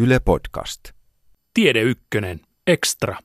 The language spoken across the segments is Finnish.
Yle Podcast. Tiede Ykkönen. Extra.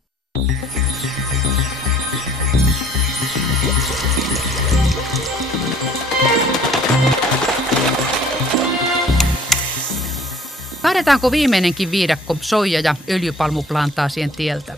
Kaadetaanko viimeinenkin viidakko soija- ja öljypalmuplantaasien tieltä?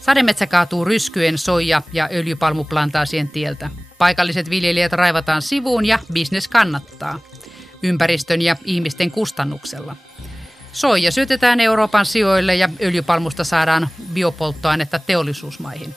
Sademetsä kaatuu ryskyen soija- ja öljypalmuplantaasien tieltä. Paikalliset viljelijät raivataan sivuun ja bisnes kannattaa. Ympäristön ja ihmisten kustannuksella. Soija syötetään Euroopan sijoille ja öljypalmusta saadaan biopolttoainetta teollisuusmaihin.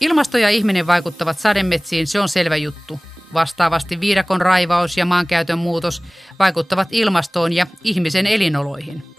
Ilmasto ja ihminen vaikuttavat sademetsiin, se on selvä juttu. Vastaavasti viidakon raivaus ja maankäytön muutos vaikuttavat ilmastoon ja ihmisen elinoloihin.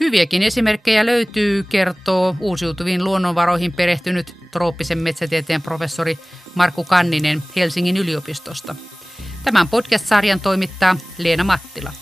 Hyviäkin esimerkkejä löytyy, kertoo uusiutuviin luonnonvaroihin perehtynyt trooppisen metsätieteen professori Markku Kanninen Helsingin yliopistosta. Tämän podcast-sarjan toimittaa Leena Mattila.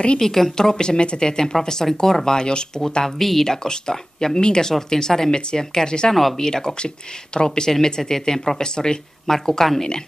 Riipikö trooppisen metsätieteen professorin korvaa, jos puhutaan viidakosta? Ja minkä sortin sademetsiä kärsi sanoa viidakoksi? Trooppisen metsätieteen professori Markku Kanninen.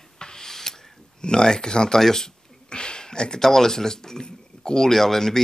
No ehkä sanotaan, jos ehkä tavalliselle kuulijalle niin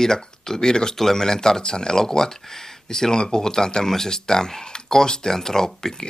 viidakosta tulee mieleen Tartsan elokuvat, niin silloin me puhutaan tämmöisestä kostean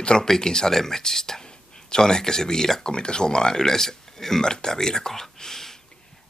tropiikin sademetsistä. Se on ehkä se viidakko, mitä suomalainen yleensä ymmärtää viidakolla.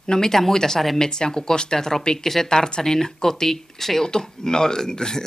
No mitä muita sademetsiä on kuin kostea tropiikki, se Tartsanin kotiseutu? No,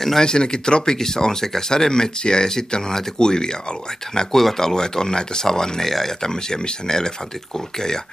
no ensinnäkin tropikissa on sekä sademetsiä ja sitten on näitä kuivia alueita. Nämä kuivat alueet on näitä savanneja ja tämmöisiä, missä ne elefantit kulkee ja,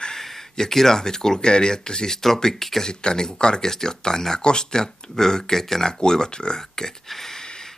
ja kirahvit kulkee. Eli että siis tropikki käsittää niin kuin karkeasti ottaen nämä kosteat vyöhykkeet ja nämä kuivat vyöhykkeet.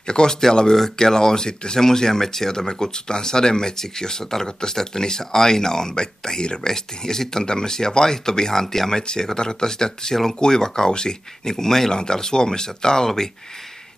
Ja kostealla vyöhykkeellä on sitten semmoisia metsiä, joita me kutsutaan sademetsiksi, jossa tarkoittaa sitä, että niissä aina on vettä hirveästi. Ja sitten on tämmöisiä vaihtovihantia metsiä, joka tarkoittaa sitä, että siellä on kuivakausi, niin kuin meillä on täällä Suomessa talvi,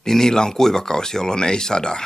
niin niillä on kuivakausi, jolloin ei sada.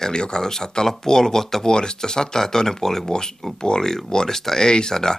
Eli joka saattaa olla puoli vuotta vuodesta sata ja toinen puoli, vuos, puoli vuodesta ei sada.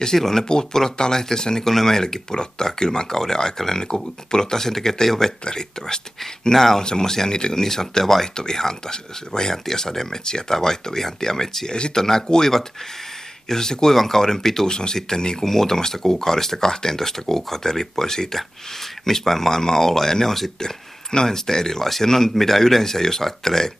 Ja silloin ne puut pudottaa lehtensä niin kuin ne meilläkin pudottaa kylmän kauden aikana, niin kuin pudottaa sen takia, että ei ole vettä riittävästi. Nämä on semmoisia niin sanottuja vaihtovihantia sademetsiä tai vaihtovihantia metsiä. Ja sitten on nämä kuivat, jos se kuivan kauden pituus on sitten niin kuin muutamasta kuukaudesta 12 kuukauteen riippuen siitä, missä päin maailmaa ollaan. Ja ne on sitten, ne on sitten erilaisia. No mitä yleensä, jos ajattelee,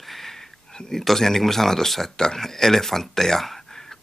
tosiaan niin kuin mä sanoin tuossa, että elefantteja –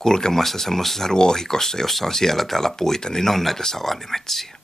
kulkemassa semmoisessa ruohikossa, jossa on siellä täällä puita, niin on näitä savannimetsiä.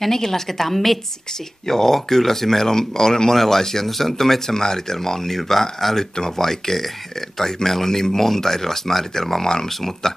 Ja nekin lasketaan metsiksi. Joo, kyllä. Se meillä on, on monenlaisia. No se on, metsän määritelmä on niin älyttömän vaikea, tai meillä on niin monta erilaista määritelmää maailmassa, mutta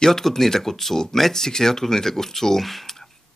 jotkut niitä kutsuu metsiksi ja jotkut niitä kutsuu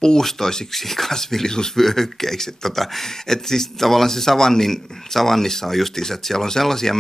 puustoisiksi kasvillisuusvyöhykkeiksi. Että, tota, että siis tavallaan se savannin, savannissa on justiinsa, että siellä on sellaisia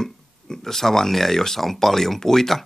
savanneja, joissa on paljon puita.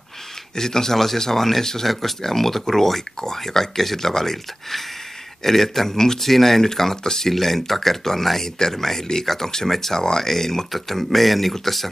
Ja sitten on sellaisia savanneja, joissa ei ole muuta kuin ruohikkoa ja kaikkea siltä väliltä. Eli että musta siinä ei nyt kannattaisi silleen takertua näihin termeihin liikaa, että onko se metsää vai ei, mutta että meidän niin kuin tässä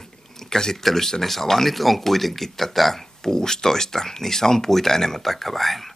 käsittelyssä ne savannit on kuitenkin tätä puustoista. Niissä on puita enemmän tai vähemmän.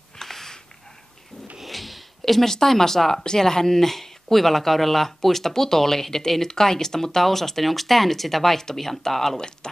Esimerkiksi Taimassa, siellähän kuivalla kaudella puista putoo lehdet, ei nyt kaikista, mutta osasta, niin onko tämä nyt sitä vaihtovihantaa aluetta?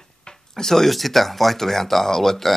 Se on just sitä vaihtovihantaa aluetta.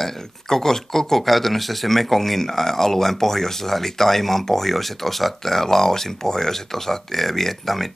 Koko, koko käytännössä se Mekongin alueen pohjoisosa, eli Taimaan pohjoiset osat, Laosin pohjoiset osat, Vietnamit,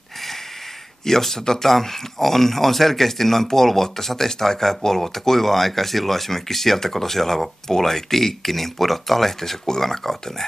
jossa tota, on, on selkeästi noin puoli vuotta sateista aikaa ja puoli vuotta kuivaa aikaa. Silloin esimerkiksi sieltä kotoisin oleva puulei tiikki, niin pudottaa lehtensä kuivana kautta ne.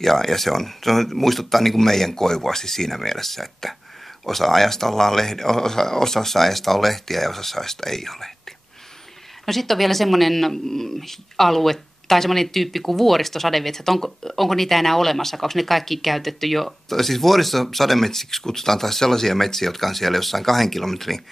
Ja, ja se, on, se on, muistuttaa niin kuin meidän koivuasti siinä mielessä, että osa ajasta ollaan lehdi, osa, osassa ajasta on lehtiä ja osassa ajasta ei ole lehtiä. No sitten on vielä semmoinen mm, alue tai semmoinen tyyppi kuin vuoristosademetsät. Onko, onko niitä enää olemassa? Onko ne kaikki käytetty jo? Siis vuoristosademetsiksi kutsutaan taas sellaisia metsiä, jotka on siellä jossain kahden kilometrin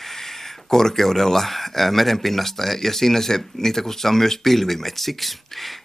korkeudella merenpinnasta ja, siinä se, niitä kutsutaan myös pilvimetsiksi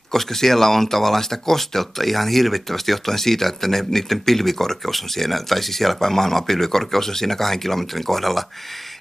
koska siellä on tavallaan sitä kosteutta ihan hirvittävästi johtuen siitä, että ne, niiden pilvikorkeus on siellä, tai siis siellä päin maailmaa pilvikorkeus on siinä kahden kilometrin kohdalla.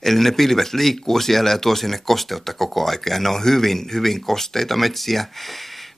Eli ne pilvet liikkuu siellä ja tuo sinne kosteutta koko aika ja ne on hyvin, hyvin kosteita metsiä.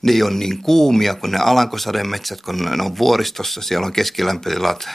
Ne ei ole niin kuumia kuin ne alankosademetsät, kun ne on vuoristossa. Siellä on keskilämpötilat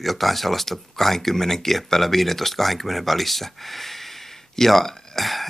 jotain sellaista 20 kieppeillä 15-20 välissä. Ja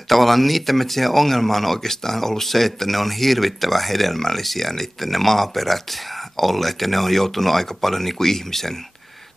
tavallaan niiden metsien ongelma on oikeastaan ollut se, että ne on hirvittävän hedelmällisiä, niiden ne maaperät olleet ja ne on joutunut aika paljon niin kuin ihmisen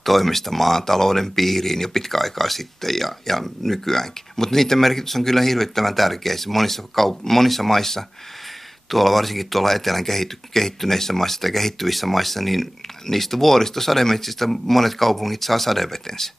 toimesta maatalouden piiriin jo pitkä aikaa sitten ja, ja nykyäänkin. Mutta niiden merkitys on kyllä hirvittävän tärkeä. Monissa, kaup- monissa maissa, tuolla varsinkin tuolla etelän kehitty- kehittyneissä maissa tai kehittyvissä maissa, niin niistä vuoristosademetsistä monet kaupungit saa sadevetensä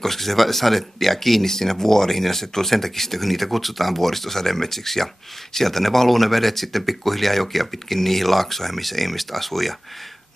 koska se sade jää kiinni sinne vuoriin ja se tulee sen takia sitten, kun niitä kutsutaan vuoristosademetsiksi ja sieltä ne valuu ne vedet sitten pikkuhiljaa jokia pitkin niihin laaksoihin, missä ihmiset asuu ja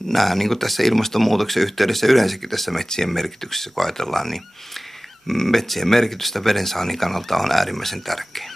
nämä niin kuin tässä ilmastonmuutoksen yhteydessä yleensäkin tässä metsien merkityksessä, kun ajatellaan, niin metsien merkitystä vedensaannin kannalta on äärimmäisen tärkeä.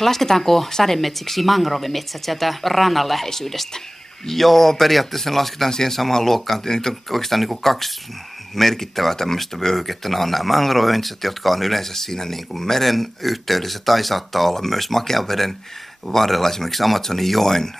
Lasketaanko sademetsiksi mangrovemetsät sieltä rannan läheisyydestä? Joo, periaatteessa ne lasketaan siihen samaan luokkaan. Niitä on oikeastaan niin kuin kaksi merkittävää tämmöistä vyöhykettä. Nämä on nämä mangrovemetsät, jotka on yleensä siinä niin kuin meren yhteydessä tai saattaa olla myös makean veden varrella. Esimerkiksi Amazonin joen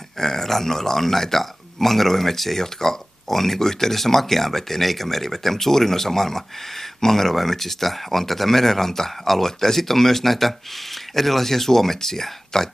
rannoilla on näitä mangrovemetsiä, jotka on niin kuin yhteydessä makeaan veteen eikä meriveteen, mutta suurin osa maailman mangrovemetsistä on tätä merenranta-aluetta. Ja sitten on myös näitä erilaisia suometsiä tai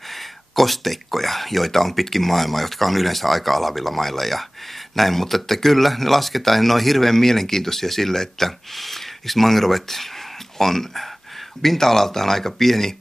kosteikkoja, joita on pitkin maailmaa, jotka on yleensä aika alavilla mailla ja näin. Mutta että kyllä, ne lasketaan ja ne on hirveän mielenkiintoisia sille, että mangrovet on pinta-alaltaan aika pieni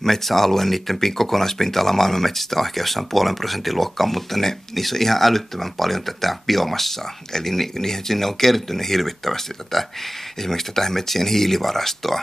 metsäalue, niiden kokonaispinta-ala maailman metsistä on ehkä jossain puolen prosentin luokkaa, mutta ne, niissä on ihan älyttömän paljon tätä biomassaa. Eli ni, niihin sinne on kertynyt hirvittävästi tätä, esimerkiksi tätä metsien hiilivarastoa.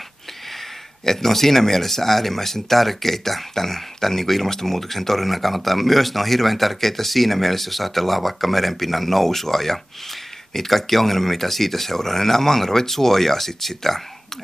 Et ne on siinä mielessä äärimmäisen tärkeitä tämän, tämän niin kuin ilmastonmuutoksen torjunnan kannalta. Myös ne on hirveän tärkeitä siinä mielessä, jos ajatellaan vaikka merenpinnan nousua ja niitä kaikki ongelmia, mitä siitä seuraa. Niin nämä mangrovit suojaa sit sitä,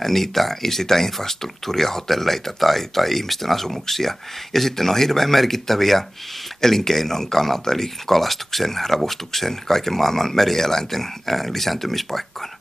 niitä, sitä infrastruktuuria, hotelleita tai, tai ihmisten asumuksia. Ja sitten ne on hirveän merkittäviä elinkeinon kannalta, eli kalastuksen, ravustuksen, kaiken maailman merieläinten lisääntymispaikkoina.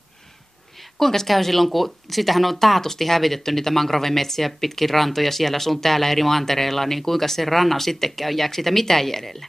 Kuinka käy silloin, kun sitähän on taatusti hävitetty niitä mangrovemetsiä pitkin rantoja siellä sun täällä eri mantereilla, niin kuinka se rannan sitten käy? Jääkö sitä mitään jäljelle?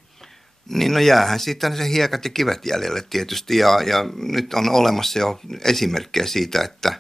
Niin no jäähän sitten se hiekat ja kivet jäljelle tietysti ja, ja nyt on olemassa jo esimerkkejä siitä, että,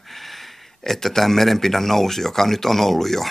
että tämä merenpinnan nousu, joka nyt on ollut jo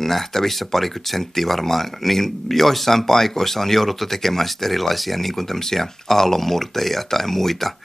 nähtävissä parikymmentä senttiä varmaan, niin joissain paikoissa on jouduttu tekemään sitten erilaisia niin kuin tämmöisiä aallonmurteja tai muita –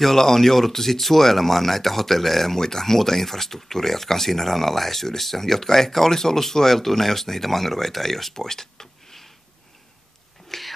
joilla on jouduttu sitten suojelemaan näitä hotelleja ja muita, muuta infrastruktuuria, jotka on siinä rannan läheisyydessä, jotka ehkä olisi ollut suojeltuina, jos niitä mangroveita ei olisi poistettu.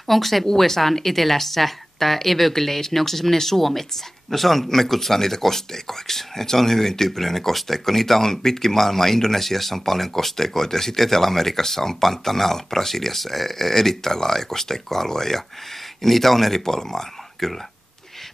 Onko se USAn etelässä tämä Everglades, niin onko se semmoinen suometsä? No se on, me kutsutaan niitä kosteikoiksi. Et se on hyvin tyypillinen kosteikko. Niitä on pitkin maailmaa. Indonesiassa on paljon kosteikoita ja sitten Etelä-Amerikassa on Pantanal, Brasiliassa e, e, erittäin laaja kosteikkoalue ja, ja niitä on eri puolilla maailmaa, kyllä.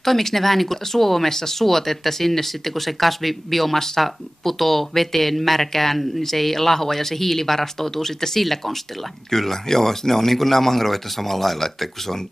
Toimiko ne vähän niin kuin Suomessa suot, että sinne sitten kun se kasvibiomassa putoo veteen märkään, niin se ei lahoa ja se hiili varastoituu sitten sillä konstilla? Kyllä, joo. Ne on niin kuin nämä mangrovet samalla lailla, että kun se on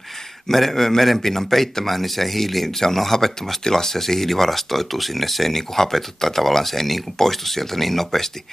merenpinnan peittämään, niin se hiili, se on hapettomassa tilassa ja se hiili varastoituu sinne, se ei niin kuin hapetu tai tavallaan se ei niin kuin poistu sieltä niin nopeasti.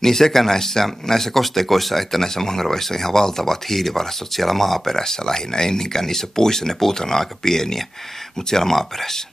Niin sekä näissä, näissä kosteikoissa että näissä mangroveissa on ihan valtavat hiilivarastot siellä maaperässä lähinnä, ei niinkään niissä puissa, ne puut on aika pieniä, mutta siellä maaperässä.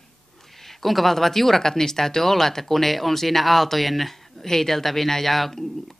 Kuinka valtavat juurakat niistä täytyy olla, että kun ne on siinä aaltojen heiteltävinä ja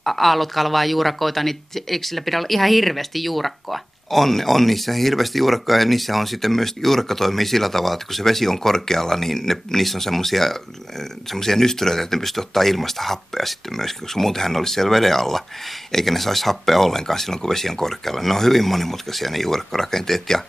aallot kalvaa juurakoita, niin eikö sillä pidä olla ihan hirveästi juurakkoa? On, on niissä hirveästi juurakkoja ja niissä on sitten myös, juurakka toimii sillä tavalla, että kun se vesi on korkealla, niin ne, niissä on semmoisia nystyröitä, että ne pystyy ottaa ilmasta happea sitten myös, koska muutenhan ne olisi siellä veden alla, eikä ne saisi happea ollenkaan silloin, kun vesi on korkealla. Ne on hyvin monimutkaisia ne juurakkorakenteet ja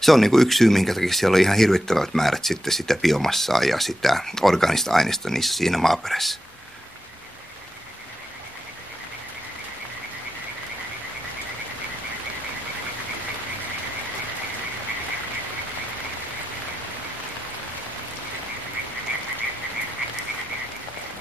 se on niin kuin yksi syy, minkä takia siellä on ihan hirvittävät määrät sitten sitä biomassaa ja sitä organista aineista niissä siinä maaperässä.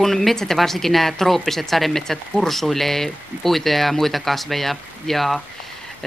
Kun metsät ja varsinkin nämä trooppiset sademetsät pursuilee puita ja muita kasveja ja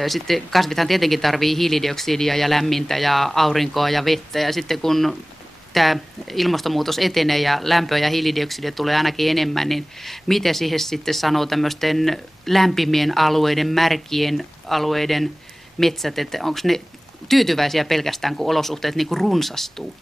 sitten kasvithan tietenkin tarvii hiilidioksidia ja lämmintä ja aurinkoa ja vettä ja sitten kun tämä ilmastonmuutos etenee ja lämpöä ja hiilidioksidia tulee ainakin enemmän, niin miten siihen sitten sanoo tämmöisten lämpimien alueiden, märkien alueiden metsät, että onko ne tyytyväisiä pelkästään, kun olosuhteet niin kuin runsastuu?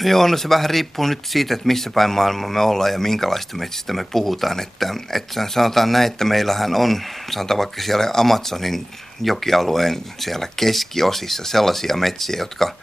No joo, no se vähän riippuu nyt siitä, että missä päin maailmaa me ollaan ja minkälaista metsistä me puhutaan. Että, että sanotaan näin, että meillähän on, sanotaan vaikka siellä Amazonin jokialueen siellä keskiosissa sellaisia metsiä, jotka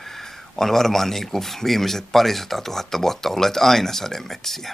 on varmaan niin kuin viimeiset parisataa tuhatta vuotta olleet aina sademetsiä.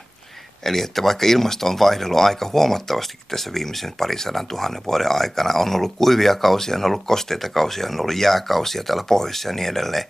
Eli että vaikka ilmasto on vaihdellut aika huomattavasti tässä viimeisen parisadan tuhannen vuoden aikana, on ollut kuivia kausia, on ollut kosteita kausia, on ollut jääkausia täällä pohjoisessa ja niin edelleen,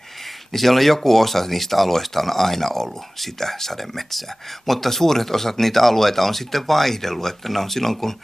niin siellä on joku osa niistä alueista on aina ollut sitä sademetsää. Mutta suuret osat niitä alueita on sitten vaihdellut, että ne on silloin kun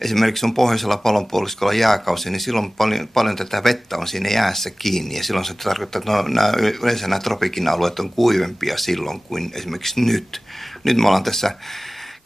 esimerkiksi on pohjoisella pallonpuoliskolla jääkausi, niin silloin paljon, paljon tätä vettä on siinä jäässä kiinni. Ja silloin se tarkoittaa, että no, nämä, yleensä nämä tropikin alueet on kuivempia silloin kuin esimerkiksi nyt. Nyt me ollaan tässä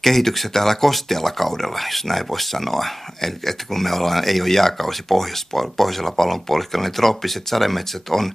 kehityksessä täällä kostealla kaudella, jos näin voisi sanoa. Että kun me ollaan, ei ole jääkausi pohjois, pohjoisella pallonpuoliskolla, niin trooppiset sademetsät on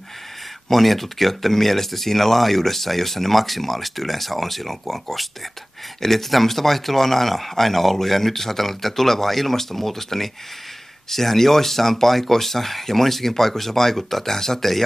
monien tutkijoiden mielestä siinä laajuudessa, jossa ne maksimaalisesti yleensä on silloin, kun on kosteita. Eli että tämmöistä vaihtelua on aina, aina ollut. Ja nyt jos ajatellaan tätä tulevaa ilmastonmuutosta, niin sehän joissain paikoissa ja monissakin paikoissa vaikuttaa tähän sateen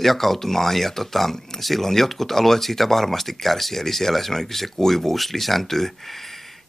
jakautumaan ja tota, silloin jotkut alueet siitä varmasti kärsii. Eli siellä esimerkiksi se kuivuus lisääntyy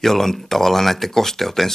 jolloin tavallaan näiden kosteuteen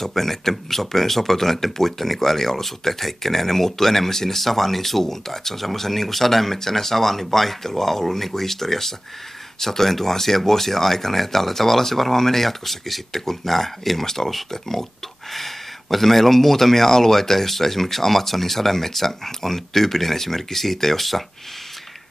sopeutuneiden puitten niin eliolosuhteet heikkenee ja ne muuttuu enemmän sinne savannin suuntaan. Et se on semmoisen niin sademetsän ja savannin vaihtelua ollut niin kuin historiassa satojen tuhansien vuosien aikana ja tällä tavalla se varmaan menee jatkossakin sitten, kun nämä ilmastolosuhteet muuttuu. Mutta meillä on muutamia alueita, joissa esimerkiksi Amazonin sademetsä on tyypillinen esimerkki siitä, jossa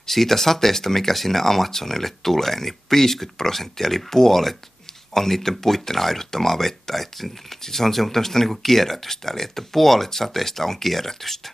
siitä sateesta, mikä sinne Amazonille tulee, niin 50 prosenttia eli puolet on niiden puitten aiduttamaa vettä. Et se on semmoista niin kierrätystä, eli että puolet sateesta on kierrätystä.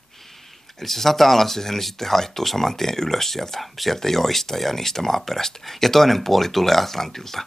Eli se sata alas ja niin sitten haihtuu saman tien ylös sieltä, sieltä joista ja niistä maaperästä. Ja toinen puoli tulee Atlantilta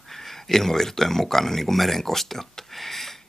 ilmavirtojen mukana niin kuin meren kosteutta.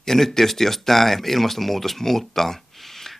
Ja nyt tietysti, jos tämä ilmastonmuutos muuttaa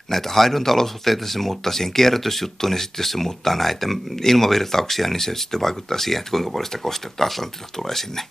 näitä haiduntalosuhteita, se muuttaa siihen kierrätysjuttuun ja sitten jos se muuttaa näitä ilmavirtauksia, niin se sitten vaikuttaa siihen, että kuinka paljon sitä kosteutta Atlantilta tulee sinne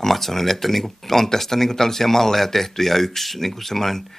Amazonille. Että niin kuin on tästä niin kuin tällaisia malleja tehty ja yksi niin kuin semmoinen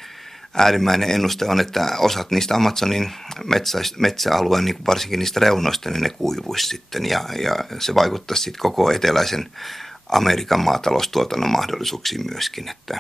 äärimmäinen ennuste on, että osat niistä Amazonin metsä, metsäalueen, niin kuin varsinkin niistä reunoista, niin ne kuivuisi sitten ja, ja se vaikuttaisi sitten koko eteläisen Amerikan maataloustuotannon mahdollisuuksiin myöskin. Että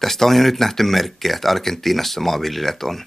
tästä on jo nyt nähty merkkejä, että Argentiinassa maanviljelijät on,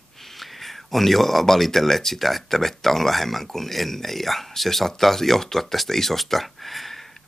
on jo valitelleet sitä, että vettä on vähemmän kuin ennen ja se saattaa johtua tästä isosta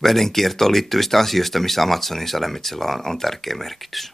vedenkiertoon liittyvistä asioista, missä Amazonin sademetsillä on, on tärkeä merkitys.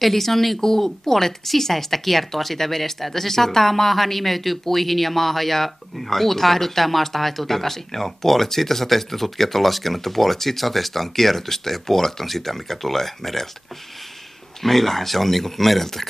Eli se on niin kuin puolet sisäistä kiertoa sitä vedestä, että se sataa maahan, imeytyy puihin ja maahan ja niin, puut haihduttaa ja maasta haihtuu Kyllä. takaisin. Joo, puolet siitä sateesta tutkijat on laskenut, että puolet siitä sateesta on kierrätystä ja puolet on sitä, mikä tulee mereltä. Meillähän se on niin kuin mereltä,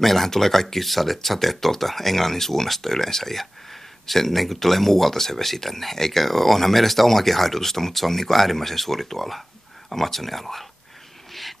meillähän tulee kaikki sateet, sateet tuolta Englannin suunnasta yleensä ja se niin kuin tulee muualta se vesi tänne. Eikä, onhan meillä sitä omakin haidutusta, mutta se on niin kuin äärimmäisen suuri tuolla Amazonin alueella.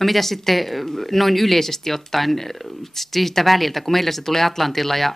No mitä sitten noin yleisesti ottaen siitä väliltä, kun meillä se tulee Atlantilla ja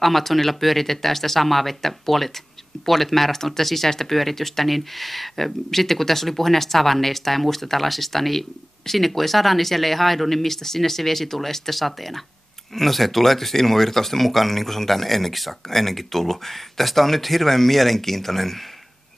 Amazonilla pyöritetään sitä samaa vettä puolet, puolet määrästä on sisäistä pyöritystä, niin sitten kun tässä oli puhe näistä savanneista ja muista tällaisista, niin sinne kun ei sada, niin siellä ei haidu, niin mistä sinne se vesi tulee sitten sateena? No se tulee tietysti ilmavirtausten mukana, niin kuin se on tänne ennenkin, ennenkin tullut. Tästä on nyt hirveän mielenkiintoinen,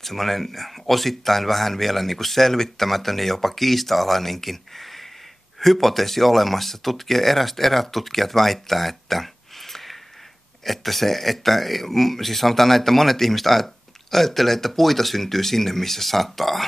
semmoinen osittain vähän vielä niin kuin selvittämätön ja jopa kiista-alainenkin hypoteesi olemassa. Tutkija, erät, erät tutkijat väittää, että, että, se, että siis sanotaan näin, että monet ihmiset ajattelee, että puita syntyy sinne, missä sataa.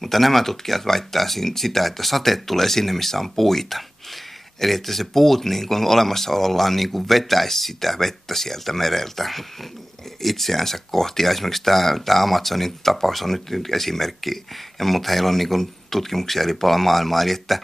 Mutta nämä tutkijat väittää sitä, että sateet tulee sinne, missä on puita – Eli että se puut niin kuin olemassaolollaan niin kuin vetäisi sitä vettä sieltä mereltä itseänsä kohti. Ja esimerkiksi tämä, tämä Amazonin tapaus on nyt esimerkki, ja, mutta heillä on niin kuin tutkimuksia eri puolilla maailmaa. Eli että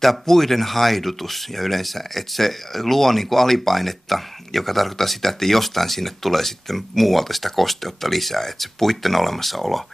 tämä puiden haidutus ja yleensä, että se luo niin kuin alipainetta, joka tarkoittaa sitä, että jostain sinne tulee sitten muualta sitä kosteutta lisää. Että se puitten olemassaolo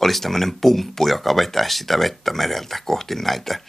olisi tämmöinen pumppu, joka vetäisi sitä vettä mereltä kohti näitä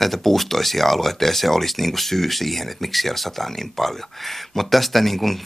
näitä puustoisia alueita ja se olisi niin kuin syy siihen, että miksi siellä sataa niin paljon. Mutta tästä niin kuin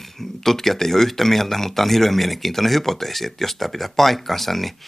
tutkijat ei ole yhtä mieltä, mutta on hirveän mielenkiintoinen hypoteesi, että jos tämä pitää paikkansa, niin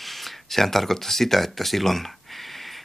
sehän tarkoittaa sitä, että silloin,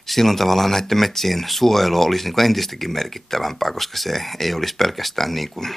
silloin tavallaan näiden metsien suojelu olisi niin kuin entistäkin merkittävämpää, koska se ei olisi pelkästään niin kuin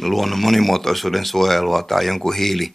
luonnon monimuotoisuuden suojelua tai jonkun hiili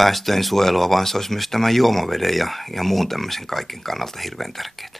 päästöjen suojelua, vaan se olisi myös tämän juomaveden ja, ja muun tämmöisen kaiken kannalta hirveän tärkeää.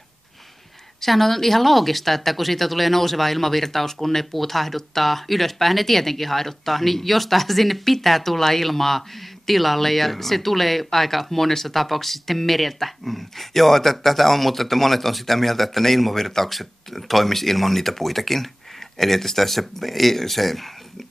Sehän on ihan loogista, että kun siitä tulee nouseva ilmavirtaus, kun ne puut haiduttaa, ylöspäin ne tietenkin haiduttaa, niin mm. niin jostain sinne pitää tulla ilmaa tilalle ja Kyllä. se tulee aika monessa tapauksessa sitten mereltä. Mm. Joo, t- tätä on, mutta että monet on sitä mieltä, että ne ilmavirtaukset toimisi ilman niitä puitakin. Eli että sitä se, se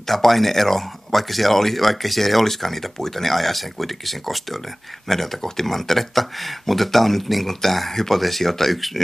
tämä paineero, vaikka siellä, oli, vaikka siellä ei olisikaan niitä puita, niin ajaa sen kuitenkin sen kosteuden mereltä kohti manteretta. Mutta tämä on nyt niin kuin tämä hypoteesi, jota yksi,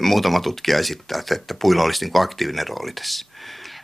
muutama tutkija esittää, että puilla olisi niin kuin aktiivinen rooli tässä.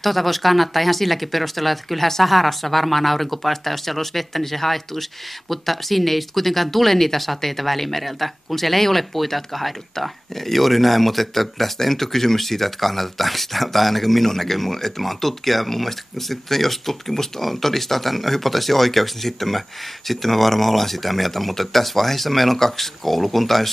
Tuota voisi kannattaa ihan silläkin perusteella, että kyllähän Saharassa varmaan aurinko paistaa, jos siellä olisi vettä, niin se haihtuisi. Mutta sinne ei kuitenkaan tule niitä sateita välimereltä, kun siellä ei ole puita, jotka haiduttaa. Juuri näin, mutta että tästä ei nyt ole kysymys siitä, että kannatetaan sitä, tai ainakin minun näkemys, että mä oon tutkija. Mun mielestä sitten, jos tutkimus todistaa tämän hypoteesin oikeuksi, niin sitten me, sitten me varmaan ollaan sitä mieltä. Mutta tässä vaiheessa meillä on kaksi koulukuntaa, jos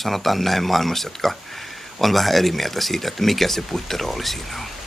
sanotaan näin maailmassa, jotka on vähän eri mieltä siitä, että mikä se puitten rooli siinä on.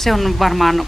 Se on varmaan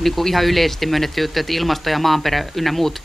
niin kuin ihan yleisesti myönnetty juttu, että ilmasto ja maanperä ynnä muut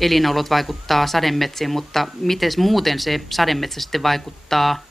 elinolot vaikuttaa sademetsiin, mutta miten muuten se sademetsä sitten vaikuttaa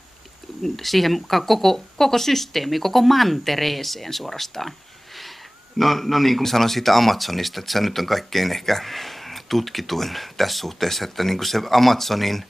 siihen koko, koko systeemiin, koko mantereeseen suorastaan? No, no niin kuin sanoin siitä Amazonista, että se nyt on kaikkein ehkä tutkituin tässä suhteessa, että niin kuin se Amazonin –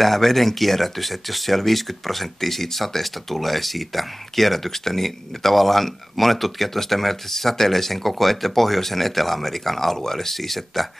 tämä veden kierrätys, että jos siellä 50 prosenttia siitä sateesta tulee siitä kierrätyksestä, niin tavallaan monet tutkijat ovat sitä mieltä, että se säteilee sen koko ette, pohjoisen Etelä-Amerikan alueelle siis, että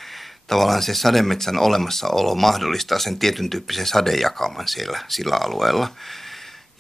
tavallaan se sademetsän olemassaolo mahdollistaa sen tietyn tyyppisen sadejakauman siellä sillä alueella,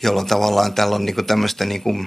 jolloin tavallaan tällä on niinku tämmöistä niinku,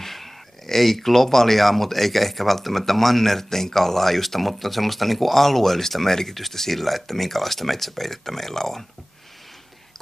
ei globaalia, mutta eikä ehkä välttämättä mannerteinkaan laajuista, mutta semmoista niinku alueellista merkitystä sillä, että minkälaista metsäpeitettä meillä on.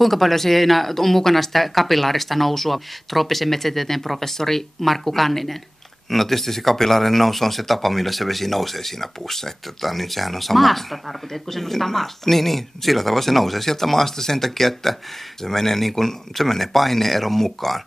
Kuinka paljon siinä on mukana sitä kapillaarista nousua, trooppisen metsätieteen professori Markku Kanninen? No tietysti se kapilaarinen nousu on se tapa, millä se vesi nousee siinä puussa. Että, tota, niin sehän on sama. Maasta tarkoitat, kun se nostaa maasta? Niin, niin, sillä tavalla se nousee sieltä maasta sen takia, että se menee, niin kuin, se menee paineeron mukaan.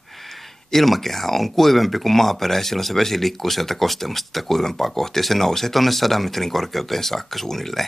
Ilmakehä on kuivempi kuin maaperä ja silloin se vesi liikkuu sieltä kosteamasta tätä kuivempaa kohti ja se nousee tuonne sadan metrin korkeuteen saakka suunnilleen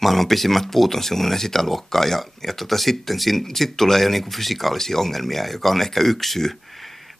maailman pisimmät puut on semmoinen sitä luokkaa. Ja, ja tota, sitten sit tulee jo niinku fysikaalisia ongelmia, joka on ehkä yksi syy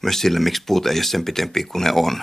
myös sille, miksi puut ei ole sen pitempi kuin ne on.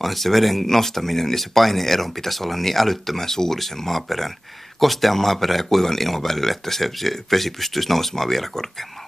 On, että se veden nostaminen ja se paineeron pitäisi olla niin älyttömän suuri sen maaperän, kostean maaperän ja kuivan ilman välillä, että se, se vesi pystyisi nousemaan vielä korkeammalle.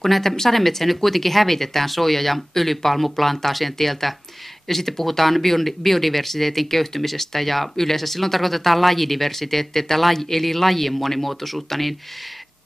Kun näitä sademetsiä nyt kuitenkin hävitetään soija- ja öljypalmuplantaasien tieltä. Ja sitten puhutaan biodiversiteetin köyhtymisestä ja yleensä silloin tarkoitetaan lajidiversiteettiä, eli lajien monimuotoisuutta, niin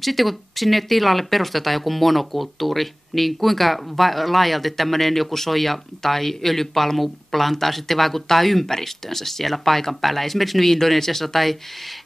sitten kun sinne tilalle perustetaan joku monokulttuuri, niin kuinka laajalti tämmöinen joku soja tai öljypalmuplanta sitten vaikuttaa ympäristöönsä siellä paikan päällä, esimerkiksi nyt Indonesiassa tai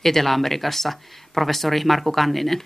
Etelä-Amerikassa, professori Markku Kanninen?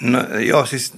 No joo, siis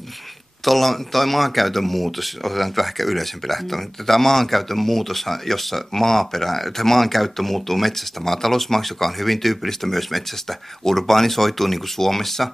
Tuolla, toi maankäytön muutos, otetaan nyt vähän yleisempi lähtö. Mm. Tämä maankäytön muutos, jossa maaperä, tämä maankäyttö muuttuu metsästä maatalousmaaksi, joka on hyvin tyypillistä myös metsästä urbaanisoituu, niin kuin Suomessa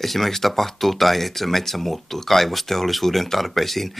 esimerkiksi tapahtuu, tai että se metsä muuttuu kaivosteollisuuden tarpeisiin,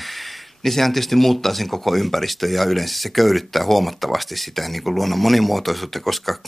niin sehän tietysti muuttaa sen koko ympäristön ja yleensä se köydyttää huomattavasti sitä niin kuin luonnon monimuotoisuutta, koska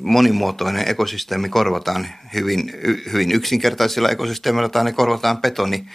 monimuotoinen ekosysteemi korvataan hyvin, hyvin yksinkertaisilla ekosysteemillä tai ne korvataan betoni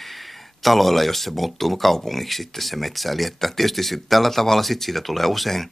taloilla, jos se muuttuu kaupungiksi sitten se metsä. Eli että tietysti tällä tavalla sitten siitä tulee usein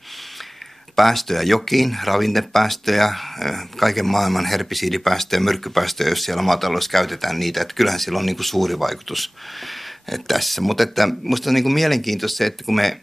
päästöjä jokiin, ravintepäästöjä, kaiken maailman herbisiidipäästöjä, myrkkypäästöjä, jos siellä maataloudessa käytetään niitä. Että kyllähän sillä on niin kuin suuri vaikutus tässä. Mutta että musta on niin kuin mielenkiintoista se, että kun me,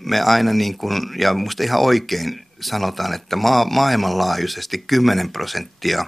me aina niin kuin, ja musta ihan oikein sanotaan, että maa, maailmanlaajuisesti 10 prosenttia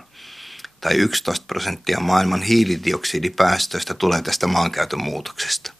tai 11 prosenttia maailman hiilidioksidipäästöistä tulee tästä maankäytön muutoksesta.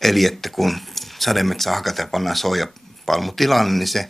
Eli että kun sademetsä hakataan ja pannaan soijapalmutilalle, niin se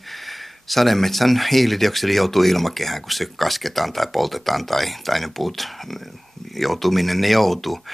sademetsän hiilidioksidi joutuu ilmakehään, kun se kasketaan tai poltetaan tai, tai ne puut joutuu minne ne joutuu.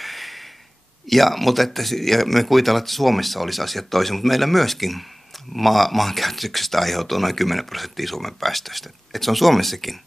Ja, mutta että, ja me kuvitellaan, että Suomessa olisi asiat toisin, mutta meillä myöskin maa, maankäytöksestä aiheutuu noin 10 prosenttia Suomen päästöistä. Että se on Suomessakin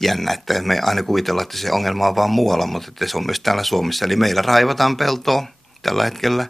jännä, että me aina kuvitellaan, että se ongelma on vaan muualla, mutta että se on myös täällä Suomessa. Eli meillä raivataan peltoa tällä hetkellä.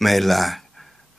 Meillä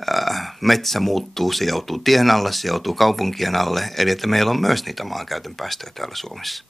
ää, metsä muuttuu, se joutuu tien alle, se joutuu kaupunkien alle. Eli että meillä on myös niitä maankäytön päästöjä täällä Suomessa.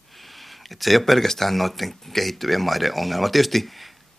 Että se ei ole pelkästään noiden kehittyvien maiden ongelma. Tietysti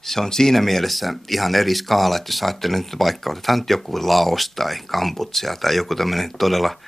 se on siinä mielessä ihan eri skaala, että jos ajattelee nyt vaikka otetaan joku Laos tai Kamputsia tai joku tämmöinen todella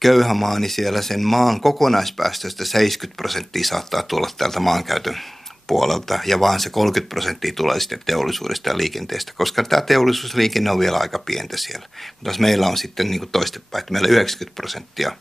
köyhä maa, niin siellä sen maan kokonaispäästöistä 70 prosenttia saattaa tulla täältä maankäytön puolelta ja vaan se 30 prosenttia tulee sitten teollisuudesta ja liikenteestä, koska tämä teollisuusliikenne on vielä aika pientä siellä. Mutta meillä on sitten niin toistepäin, että meillä 90 prosenttia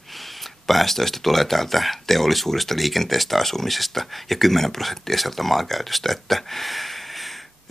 päästöistä tulee täältä teollisuudesta, liikenteestä, asumisesta ja 10 prosenttia sieltä maankäytöstä, että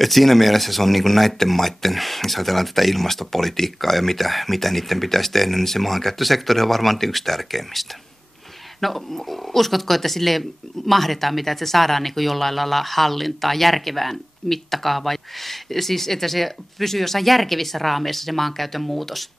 et siinä mielessä se on niin kuin näiden maiden, jos ajatellaan tätä ilmastopolitiikkaa ja mitä, mitä niiden pitäisi tehdä, niin se maankäyttösektori on varmaan yksi tärkeimmistä. No uskotko, että sille mahdetaan mitä, että se saadaan niin kuin jollain lailla hallintaa järkevään mittakaavaan? Siis että se pysyy jossain järkevissä raameissa se maankäytön muutos?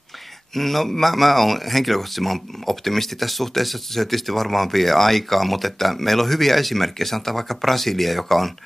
No mä, mä oon henkilökohtaisesti mä oon optimisti tässä suhteessa, että se tietysti varmaan vie aikaa, mutta että meillä on hyviä esimerkkejä. Sanotaan vaikka Brasilia, joka on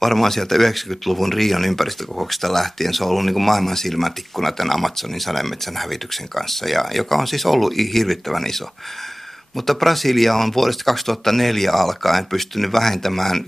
varmaan sieltä 90-luvun Rion ympäristökokouksesta lähtien se on ollut niin kuin maailman silmätikkuna tämän Amazonin sademetsän hävityksen kanssa, ja, joka on siis ollut hirvittävän iso. Mutta Brasilia on vuodesta 2004 alkaen pystynyt vähentämään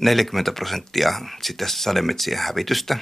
40 prosenttia sitä sademetsien hävitystä,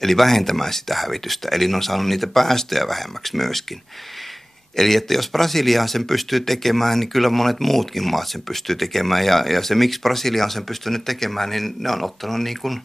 eli vähentämään sitä hävitystä, eli ne on saanut niitä päästöjä vähemmäksi myöskin. Eli että jos Brasilia sen pystyy tekemään, niin kyllä monet muutkin maat sen pystyy tekemään. Ja, ja se, miksi Brasilia on sen pystynyt tekemään, niin ne on ottanut niin kuin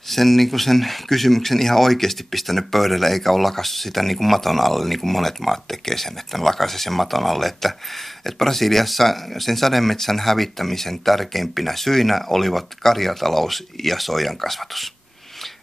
sen, niin kuin sen kysymyksen ihan oikeasti pistänyt pöydälle, eikä ole lakassu sitä niin kuin maton alle, niin kuin monet maat tekee sen, että ne lakaise sen maton alle. Että, että Brasiliassa sen sademetsän hävittämisen tärkeimpinä syinä olivat karjatalous ja soijan kasvatus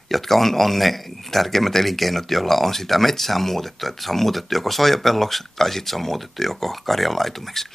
jotka on, on ne tärkeimmät elinkeinot, joilla on sitä metsää muutettu. Että se on muutettu joko soijapelloksi tai sitten se on muutettu joko karjanlaitumiksi.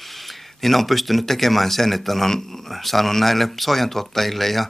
Niin on pystynyt tekemään sen, että ne on saanut näille soijantuottajille ja,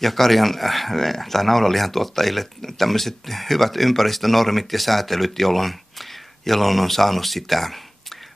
ja karjan äh, tai naudanlihan tuottajille tämmöiset hyvät ympäristönormit ja säätelyt, jolloin, jolloin on saanut sitä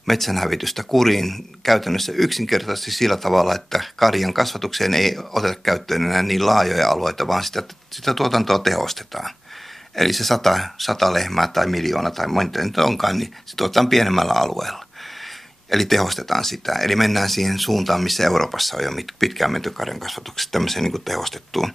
metsänhävitystä kuriin käytännössä yksinkertaisesti sillä tavalla, että karjan kasvatukseen ei oteta käyttöön enää niin laajoja alueita, vaan sitä, sitä tuotantoa tehostetaan. Eli se sata, sata lehmää tai miljoona tai monta nyt onkaan, niin se tuotetaan pienemmällä alueella. Eli tehostetaan sitä. Eli mennään siihen suuntaan, missä Euroopassa on jo pitkään menty karjan kasvatuksessa tämmöiseen niin tehostettuun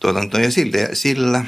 tuotantoon. Ja sillä, sillä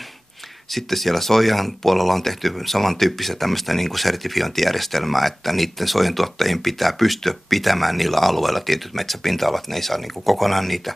sitten siellä soijan puolella on tehty samantyyppistä tämmöistä niin kuin sertifiointijärjestelmää, että niiden soijan tuottajien pitää pystyä pitämään niillä alueilla tietyt metsäpinta-alat, ne ei saa niin kuin kokonaan niitä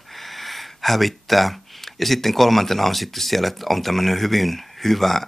hävittää. Ja sitten kolmantena on sitten siellä, että on tämmöinen hyvin hyvä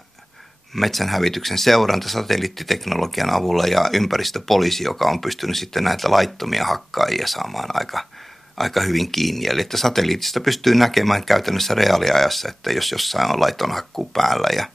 metsänhävityksen seuranta satelliittiteknologian avulla ja ympäristöpoliisi, joka on pystynyt sitten näitä laittomia hakkaajia saamaan aika aika hyvin kiinni. Eli että satelliitista pystyy näkemään käytännössä reaaliajassa, että jos jossain on laiton hakkuu päällä ja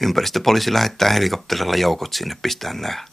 ympäristöpoliisi lähettää helikopterilla joukot sinne pistää nämä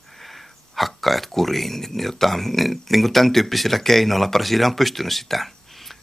hakkaajat kuriin. Niin, jota, niin, niin kuin tämän tyyppisillä keinoilla Brasilia on pystynyt sitä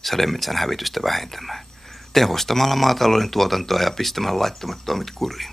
sademetsän hävitystä vähentämään. Tehostamalla maatalouden tuotantoa ja pistämällä laittomat toimet kuriin.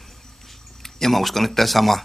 Ja mä uskon, että tämä sama,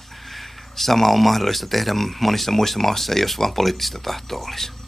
sama on mahdollista tehdä monissa muissa maissa, jos vain poliittista tahtoa olisi.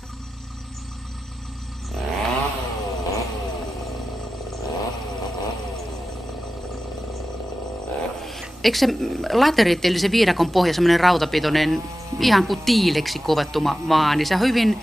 Eikö se lateriitti, eli se viidakon pohja, semmoinen rautapitoinen, ihan kuin tiileksi kovettuma maa, niin se on hyvin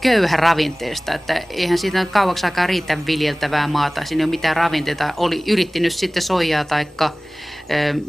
köyhä ravinteesta, että eihän siitä kauaksi aikaa riitä viljeltävää maata, siinä ei ole mitään ravinteita. Oli yrittänyt sitten soijaa tai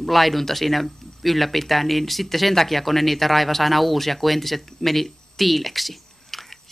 laidunta siinä ylläpitää, niin sitten sen takia, kun ne niitä raivasi aina uusia, kun entiset meni tiileksi.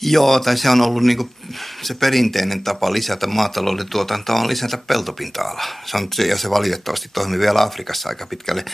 Joo, tai se on ollut niin kuin se perinteinen tapa lisätä maatalouden tuotantoa on lisätä peltopinta-alaa. Se on, ja se valitettavasti toimii vielä Afrikassa aika pitkälle.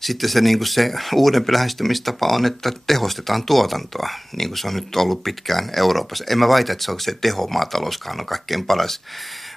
Sitten se, niin kuin se uudempi lähestymistapa on, että tehostetaan tuotantoa, niin kuin se on nyt ollut pitkään Euroopassa. En mä väitä, että se on se tehomaatalouskaan on kaikkein paras.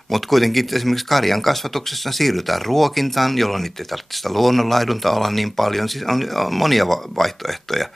Mutta kuitenkin esimerkiksi karjan kasvatuksessa siirrytään ruokintaan, jolloin niitä ei tarvitse sitä luonnonlaidunta olla niin paljon. Siis on, on monia vaihtoehtoja.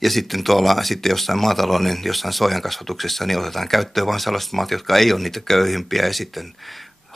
Ja sitten tuolla sitten jossain maatalouden, jossain sojan kasvatuksessa, niin otetaan käyttöön vain sellaiset maat, jotka ei ole niitä köyhimpiä. Ja sitten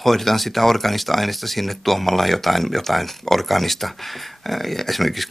hoidetaan sitä organista aineista sinne tuomalla jotain, jotain organista, esimerkiksi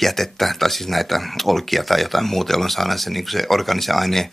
jätettä tai siis näitä olkia tai jotain muuta, jolloin saadaan se, niin se organisen aineen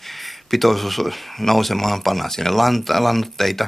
pitoisuus nousemaan, pannaan sinne lannoitteita,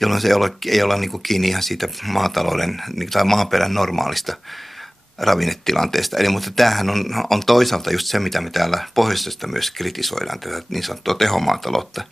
jolloin se ei ole, ei ole niin kiinni ihan siitä maatalouden niin, tai maaperän normaalista ravinnetilanteesta. Eli mutta tämähän on, on toisaalta just se, mitä me täällä pohjoisesta myös kritisoidaan, tätä niin sanottua tehomaataloutta.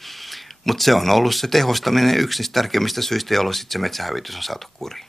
Mutta se on ollut se tehostaminen yksi niistä tärkeimmistä syistä, jolloin sitten se metsähävitys on saatu kuriin.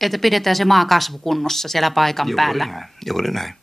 Että pidetään se maa kasvukunnossa siellä paikan juuri päällä. Näin, juuri näin.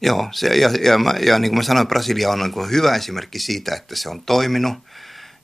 Joo, se, ja, ja, ja, ja niin kuin mä sanoin, Brasilia on niin hyvä esimerkki siitä, että se on toiminut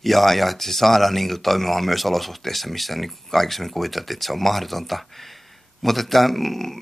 ja, ja että se saadaan niin kuin toimimaan myös olosuhteissa, missä niin aikaisemmin kuviteltiin, että se on mahdotonta – mutta, että,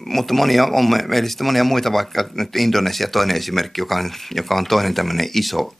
mutta monia, on meillä sitten monia muita, vaikka nyt Indonesia toinen esimerkki, joka on, joka on toinen tämmöinen iso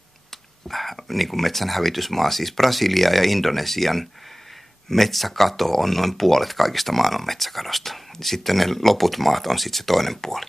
niin kuin metsän hävitysmaa, siis Brasilia ja Indonesian metsäkato on noin puolet kaikista maailman metsäkadosta. Sitten ne loput maat on sitten se toinen puoli.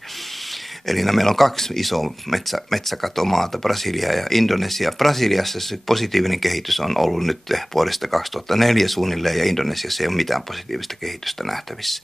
Eli no, meillä on kaksi isoa metsä, metsäkatomaata, Brasilia ja Indonesia. Brasiliassa se positiivinen kehitys on ollut nyt vuodesta 2004 suunnilleen ja Indonesiassa ei ole mitään positiivista kehitystä nähtävissä.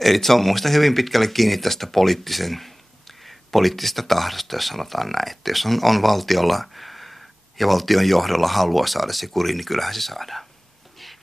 Eli se on muista hyvin pitkälle kiinni tästä poliittisen, poliittisesta tahdosta, jos sanotaan näin. Että jos on, on valtiolla ja valtion johdolla halua saada se kuriin, niin kyllähän se saadaan.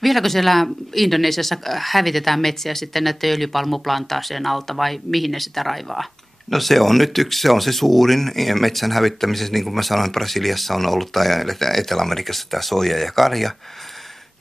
Vieläkö siellä Indonesiassa hävitetään metsiä sitten näiden öljypalmuplantaasien alta vai mihin ne sitä raivaa? No se on nyt yksi, se on se suurin metsän hävittämisessä, niin kuin mä sanoin, Brasiliassa on ollut tai Etelä-Amerikassa tämä soija ja karja.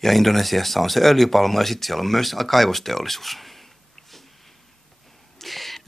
Ja Indonesiassa on se öljypalmu ja sitten siellä on myös kaivosteollisuus.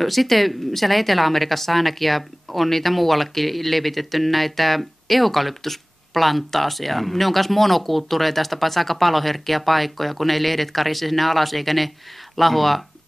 Sitten siellä Etelä-Amerikassa ainakin ja on niitä muuallekin levitetty näitä eukalyptusplantaaseja. Mm. Ne on myös monokulttuureja tästä paitsi aika paloherkkiä paikkoja, kun ne lehdet karisi sinne alas eikä ne lahoa mm.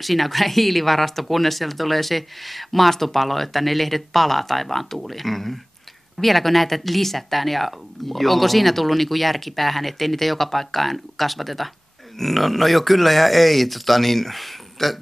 siinä kun hiilivarasto, kunnes sieltä tulee se maastopalo, että ne lehdet palaa taivaan tuuliin. Mm-hmm. Vieläkö näitä lisätään ja Joo. onko siinä tullut niin kuin järkipäähän, ettei niitä joka paikkaan kasvateta? No, no jo kyllä ja ei. Tota niin,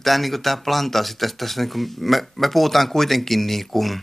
tämä niin plantaasi, tässä, tässä niin kuin, me, me puhutaan kuitenkin niin kuin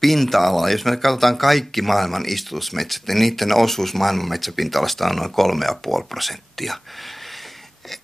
pinta-alaa. Jos me katsotaan kaikki maailman istutusmetsät, niin niiden osuus maailman metsäpinta-alasta on noin 3,5 prosenttia.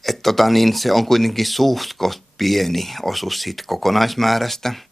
Et tota, niin se on kuitenkin suht pieni osuus siitä kokonaismäärästä –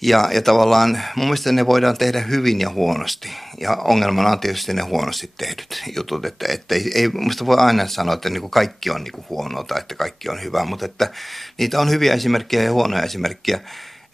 ja, ja tavallaan mun mielestä ne voidaan tehdä hyvin ja huonosti. Ja ongelmana on tietysti ne huonosti tehdyt jutut. Että, että ei, ei musta voi aina sanoa, että niin kuin kaikki on niin kuin huonoa tai että kaikki on hyvää, mutta että niitä on hyviä esimerkkejä ja huonoja esimerkkejä.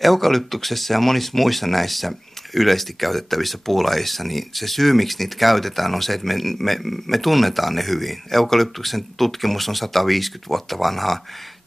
Eukalyptuksessa ja monissa muissa näissä yleisesti käytettävissä puulajissa, niin se syy, miksi niitä käytetään, on se, että me, me, me tunnetaan ne hyvin. Eukalyptuksen tutkimus on 150 vuotta vanhaa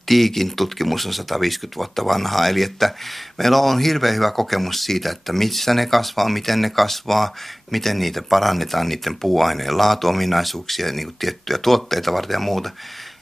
Tiikin tutkimus on 150 vuotta vanhaa, eli että meillä on hirveän hyvä kokemus siitä, että missä ne kasvaa, miten ne kasvaa, miten niitä parannetaan, niiden puuaineen laatuominaisuuksia, niin kuin tiettyjä tuotteita varten ja muuta.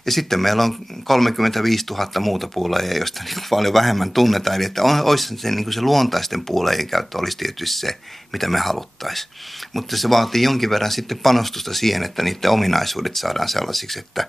Ja sitten meillä on 35 000 muuta puulajia, joista niin paljon vähemmän tunnetaan. Eli että on, olisi se, niin kuin se luontaisten puulajien käyttö olisi tietysti se, mitä me haluttaisiin. Mutta se vaatii jonkin verran sitten panostusta siihen, että niiden ominaisuudet saadaan sellaisiksi, että,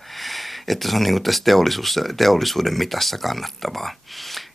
että se on niin kuin tässä teollisuus, teollisuuden mitassa kannattavaa.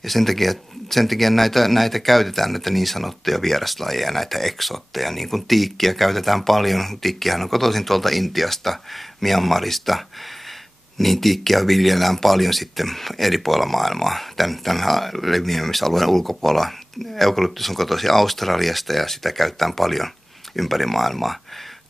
Ja sen takia, sen takia näitä, näitä käytetään, näitä niin sanottuja vieraslajeja, näitä eksotteja, niin kuin tiikkiä käytetään paljon. Tiikkihän on kotoisin tuolta Intiasta, Myanmarista, niin tiikkiä viljellään paljon sitten eri puolilla maailmaa. Tämän, tämän leviämisalueen ulkopuolella eukalyptus on kotoisin Australiasta ja sitä käytetään paljon ympäri maailmaa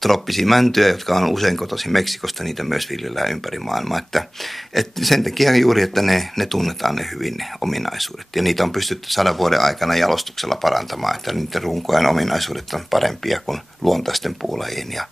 trooppisia mäntyjä, jotka on usein kotoisin Meksikosta, niitä myös viljellään ympäri maailmaa. Että, että sen takia juuri, että ne, ne tunnetaan ne hyvin ne ominaisuudet. Ja niitä on pystytty sadan vuoden aikana jalostuksella parantamaan, että niiden runkojen ominaisuudet on parempia kuin luontaisten puulajien ja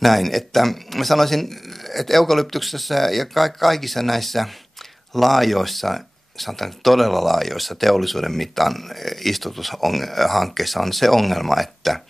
näin. Että mä sanoisin, että eukalyptuksessa ja kaikissa näissä laajoissa sanotaan, todella laajoissa teollisuuden mittaan istutushankkeissa on se ongelma, että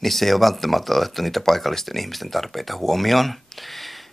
niissä ei ole välttämättä otettu niitä paikallisten ihmisten tarpeita huomioon.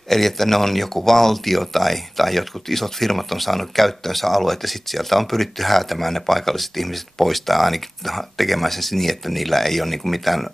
Eli että ne on joku valtio tai, tai jotkut isot firmat on saanut käyttöönsä alueet ja sitten sieltä on pyritty häätämään ne paikalliset ihmiset pois tai ainakin tekemään sen niin, että niillä ei ole niin mitään,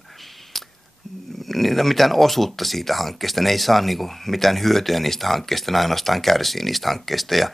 niillä mitään osuutta siitä hankkeesta. Ne ei saa niin mitään hyötyä niistä hankkeista, ne ainoastaan kärsii niistä hankkeista ja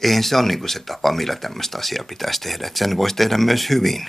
eihän se ole niin se tapa, millä tämmöistä asiaa pitäisi tehdä. Että sen voisi tehdä myös hyvin.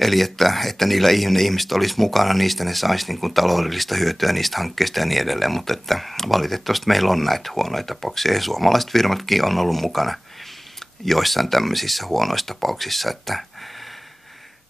Eli että, että niillä ihmiset olisi mukana, niistä ne saisi niin kuin taloudellista hyötyä niistä hankkeista ja niin edelleen. Mutta että valitettavasti meillä on näitä huonoja tapauksia ja suomalaiset firmatkin on ollut mukana joissain tämmöisissä huonoissa tapauksissa, että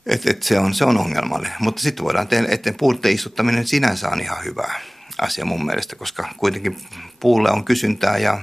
et, et se, on, se on ongelmallinen. Mutta sitten voidaan tehdä, että puutten istuttaminen sinänsä on ihan hyvä asia mun mielestä, koska kuitenkin puulle on kysyntää ja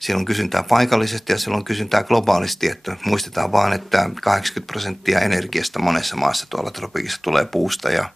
siellä on kysyntää paikallisesti ja siellä on kysyntää globaalisti. Että muistetaan vaan, että 80 prosenttia energiasta monessa maassa tuolla tropikissa tulee puusta ja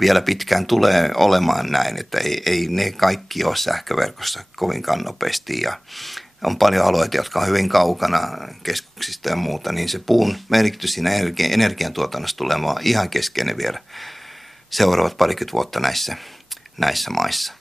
vielä pitkään tulee olemaan näin, että ei, ei ne kaikki ole sähköverkossa kovinkaan nopeasti ja on paljon alueita, jotka on hyvin kaukana keskuksista ja muuta, niin se puun merkitys siinä energiantuotannossa tulee ihan keskeinen vielä seuraavat parikymmentä vuotta näissä, näissä maissa.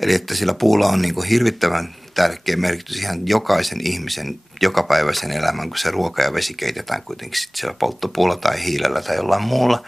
Eli että sillä puulla on niin kuin hirvittävän tärkeä merkitys ihan jokaisen ihmisen jokapäiväisen elämän, kun se ruoka ja vesi keitetään kuitenkin sit siellä polttopuulla tai hiilellä tai jollain muulla.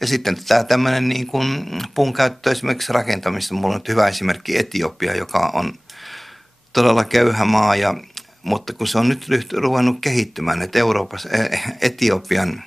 Ja sitten tämä tämmöinen niin kuin puun käyttö esimerkiksi rakentamista. Mulla on nyt hyvä esimerkki Etiopia, joka on todella köyhä maa, ja, mutta kun se on nyt ruvennut kehittymään, että Euroopassa, e, Etiopian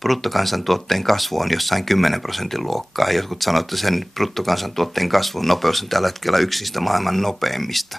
bruttokansantuotteen kasvu on jossain 10 prosentin luokkaa. Jotkut sanoivat, että sen bruttokansantuotteen kasvun nopeus on tällä hetkellä yksi niistä maailman nopeimmista.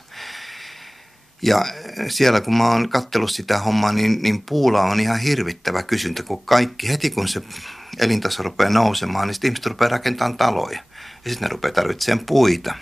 Ja siellä kun mä oon kattellut sitä hommaa, niin, niin puulla on ihan hirvittävä kysyntä, kun kaikki, heti kun se elintaso rupeaa nousemaan, niin sitten ihmiset rupeaa rakentamaan taloja. Ja sitten ne rupeaa tarvitsemaan puita.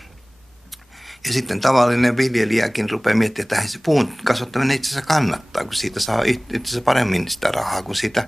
Ja sitten tavallinen viljelijäkin rupeaa miettimään, että se puun kasvattaminen itse asiassa kannattaa, kun siitä saa itse asiassa paremmin sitä rahaa kuin siitä,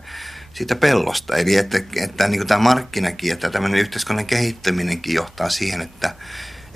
siitä pellosta. Eli että, että niin kuin tämä markkinakin ja tämmöinen yhteiskunnan kehittäminenkin johtaa siihen, että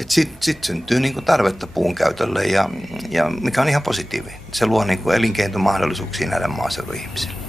sitten sit syntyy niinku tarvetta puun käytölle, ja, ja mikä on ihan positiivinen. Se luo niinku elinkeinomahdollisuuksia näille maaseudun ihmisille.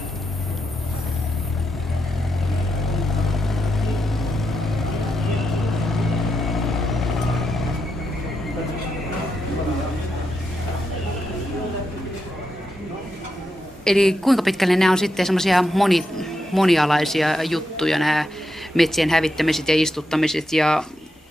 Eli kuinka pitkälle nämä on sitten semmoisia moni, monialaisia juttuja, nämä metsien hävittämiset ja istuttamiset ja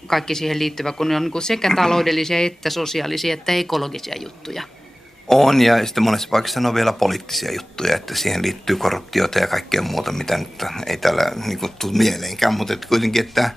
kaikki siihen liittyvä, kun ne on niin sekä taloudellisia että sosiaalisia että ekologisia juttuja. On ja sitten monessa paikassa on vielä poliittisia juttuja, että siihen liittyy korruptiota ja kaikkea muuta, mitä nyt ei tällä niin kuin, tule mieleenkään, mutta että kuitenkin, että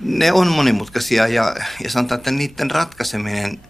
ne on monimutkaisia ja, ja sanotaan, että niiden ratkaiseminen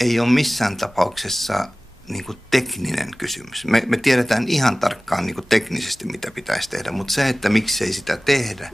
ei ole missään tapauksessa niin kuin tekninen kysymys. Me, me tiedetään ihan tarkkaan niin kuin teknisesti, mitä pitäisi tehdä, mutta se, että miksi ei sitä tehdä,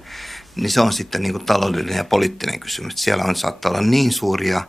niin se on sitten niin kuin taloudellinen ja poliittinen kysymys. Siellä on saattaa olla niin suuria,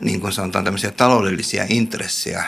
niin kuin sanotaan, tämmöisiä taloudellisia intressejä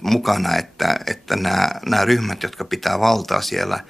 mukana, että, että nämä, nämä ryhmät, jotka pitää valtaa siellä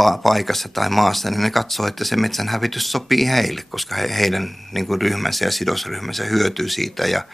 pa- paikassa tai maassa, niin ne katsoo, että se metsän hävitys sopii heille, koska he, heidän niin kuin ryhmänsä ja sidosryhmänsä hyötyy siitä ja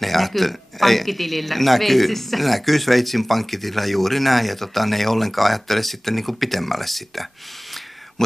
ne näkyy pankkitilillä näkyy, Sveitsissä. Näkyy Sveitsin pankkitilillä juuri näin ja tota, ne ei ollenkaan ajattele sitten niin kuin pitemmälle sitä.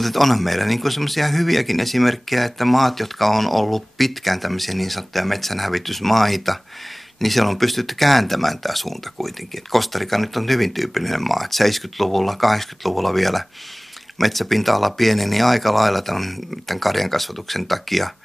Mutta onhan meillä niin semmoisia hyviäkin esimerkkejä, että maat, jotka on ollut pitkään tämmöisiä niin sanottuja metsänhävitysmaita, niin siellä on pystytty kääntämään tämä suunta kuitenkin. Et Kostarika nyt on hyvin tyypillinen maa, että 70-luvulla, 80-luvulla vielä metsäpinta-ala pieneni aika lailla tämän, tämän karjan kasvatuksen takia –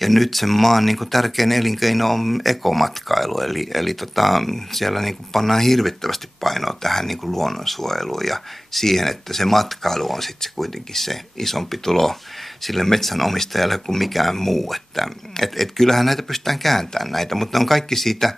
ja nyt sen maan niin kuin tärkein elinkeino on ekomatkailu, eli, eli tota, siellä niin kuin pannaan hirvittävästi painoa tähän niin kuin luonnonsuojeluun ja siihen, että se matkailu on sitten se kuitenkin se isompi tulo sille metsänomistajalle kuin mikään muu. Että, et, et kyllähän näitä pystytään kääntämään näitä, mutta ne on kaikki siitä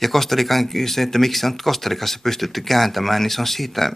ja Kostarikan se, että miksi on Kostarikassa pystytty kääntämään, niin se on siitä,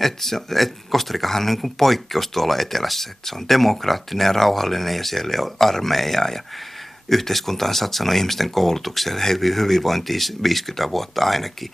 että, se, että Kostarikahan on niin kuin poikkeus tuolla etelässä. Että se on demokraattinen ja rauhallinen ja siellä on armeijaa ja yhteiskunta on satsannut ihmisten koulutukseen hyvinvointiin 50 vuotta ainakin.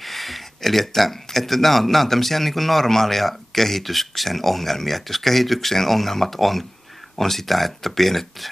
Eli että, että nämä, on, nämä on tämmöisiä niin kuin normaalia kehityksen ongelmia. Että jos kehityksen ongelmat on, on sitä, että pienet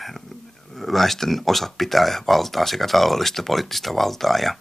väestön osat pitää valtaa sekä taloudellista poliittista valtaa ja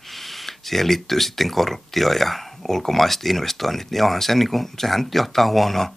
siihen liittyy sitten korruptio ja ulkomaiset investoinnit, niin onhan se, niin kuin, sehän nyt johtaa huonoa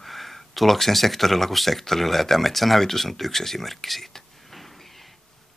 tulokseen sektorilla kuin sektorilla, ja tämä metsän hävitys on yksi esimerkki siitä.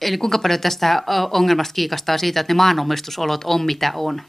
Eli kuinka paljon tästä ongelmasta kiikastaa siitä, että ne maanomistusolot on mitä on?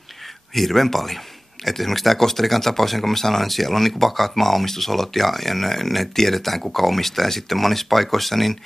Hirveän paljon. Et esimerkiksi tämä Kostarikan tapaus, jonka mä sanoin, niin siellä on niin vakaat maaomistusolot ja, ja ne, ne, tiedetään, kuka omistaa. Ja sitten monissa paikoissa, niin,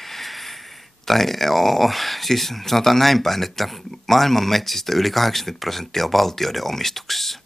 tai oh, siis sanotaan näin päin, että maailman metsistä yli 80 prosenttia on valtioiden omistuksessa.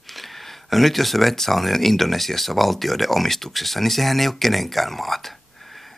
No nyt jos se vetsa on Indonesiassa valtioiden omistuksessa, niin sehän ei ole kenenkään maata.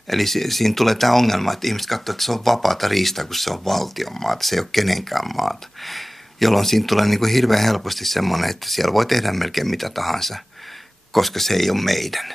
Eli si- siinä tulee tämä ongelma, että ihmiset katsovat, että se on vapaata riistaa, kun se on valtion maata, se ei ole kenenkään maata jolloin siinä tulee niin kuin hirveän helposti semmoinen, että siellä voi tehdä melkein mitä tahansa, koska se ei ole meidän.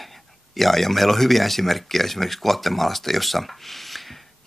Ja, ja meillä on hyviä esimerkkejä esimerkiksi Guatemalasta, jossa,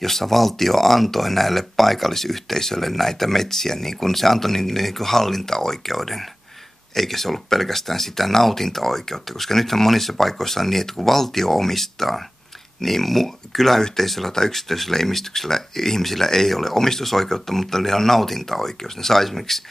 jossa valtio antoi näille paikallisyhteisöille näitä metsiä, niin kuin se antoi niin, niin kuin hallintaoikeuden, eikä se ollut pelkästään sitä nautintaoikeutta, koska nythän monissa paikoissa on niin, että kun valtio omistaa – niin mu- kyläyhteisöllä tai yksityisellä ihmisillä ei ole omistusoikeutta, mutta niillä on nautintaoikeus. Ne saa esimerkiksi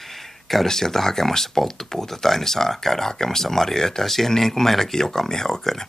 käydä sieltä hakemassa polttopuuta tai ne saa käydä hakemassa marjoja tai siihen niin kuin meilläkin joka miehen oikeuden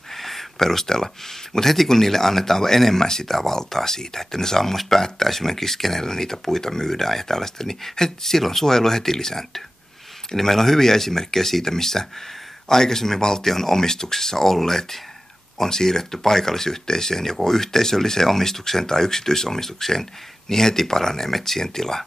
perusteella. Mutta heti kun niille annetaan enemmän sitä valtaa siitä, että ne saa myös päättää esimerkiksi kenellä niitä puita myydään ja tällaista, niin heti, silloin suojelu heti lisääntyy. Eli meillä on hyviä esimerkkejä siitä, missä aikaisemmin valtion omistuksessa olleet on siirretty paikallisyhteisöön, joko yhteisölliseen omistukseen tai yksityisomistukseen, niin heti paranee metsien tila.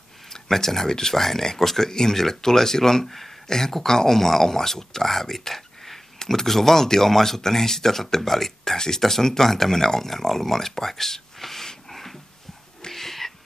Metsänhävitys vähenee, koska ihmisille tulee silloin, eihän kukaan omaa omaisuuttaan hävitä. Mutta kun se on valtio-omaisuutta, niin ei sitä tarvitse välittää. Siis tässä on nyt vähän tämmöinen ongelma ollut monessa paikassa.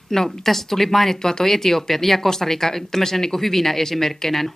No tässä tuli mainittua tuo Etiopia ja Costa Rica tämmöisenä niin hyvinä esimerkkeinä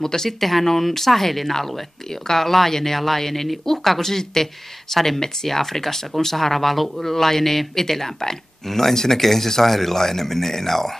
mutta sittenhän on Sahelin alue, joka laajenee ja laajenee, niin uhkaako se sitten sademetsiä Afrikassa, kun Sahara vaan laajenee etelään päin? No ensinnäkin ei se Sahelin laajeneminen enää ole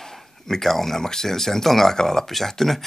mikä ongelmaksi. Se, se on aika lailla pysähtynyt.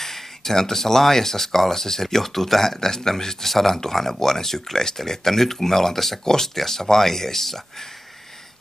Se on tässä laajassa skaalassa, se johtuu tähän, tästä tämmöisestä sadan tuhannen vuoden sykleistä. Eli että nyt kun me ollaan tässä kostiassa vaiheessa,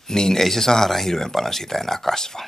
niin ei se Sahara hirveän paljon siitä enää kasva.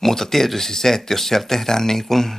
Mutta tietysti se, että jos siellä tehdään niin kuin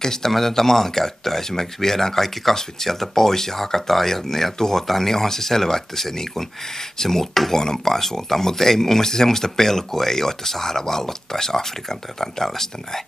kestämätöntä maankäyttöä, esimerkiksi viedään kaikki kasvit sieltä pois ja hakataan ja, ja tuhotaan, niin onhan se selvä, että se, niin kuin, se muuttuu huonompaan suuntaan. Mutta ei, mun mielestä semmoista pelkoa ei ole, että Sahara vallottaisi Afrikan tai jotain tällaista näin.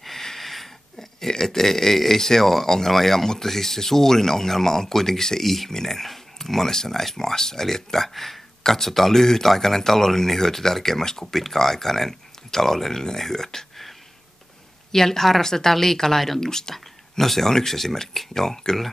Et ei, ei, ei se ole ongelma, ja, mutta siis se suurin ongelma on kuitenkin se ihminen monessa näissä maassa. Eli että katsotaan lyhytaikainen taloudellinen hyöty tärkeämmäksi kuin pitkäaikainen taloudellinen hyöty ja harrastetaan liikalaidonnusta. No se on yksi esimerkki, joo, kyllä.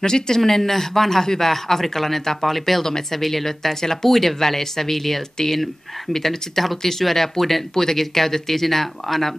No sitten semmoinen vanha hyvä afrikkalainen tapa oli peltometsäviljely, että siellä puiden väleissä viljeltiin, mitä nyt sitten haluttiin syödä ja puiden, puitakin käytettiin siinä aina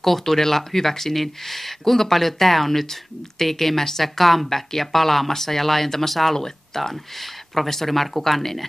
kohtuudella hyväksi, niin kuinka paljon tämä on nyt tekemässä comebackia, palaamassa ja laajentamassa aluettaan, professori Markku Kanninen?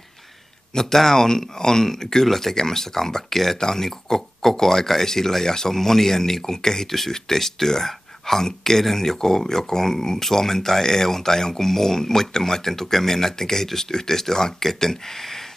No tämä on, on kyllä tekemässä comebackia ja tämä on niin kuin koko aika esillä ja se on monien niin kuin kehitysyhteistyö hankkeiden, joko, joko Suomen tai EUn tai jonkun muun, muiden maiden tukemien näiden kehitysyhteistyöhankkeiden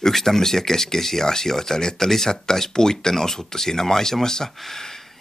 yksi tämmöisiä keskeisiä asioita. Eli että lisättäisiin puitten osuutta siinä maisemassa –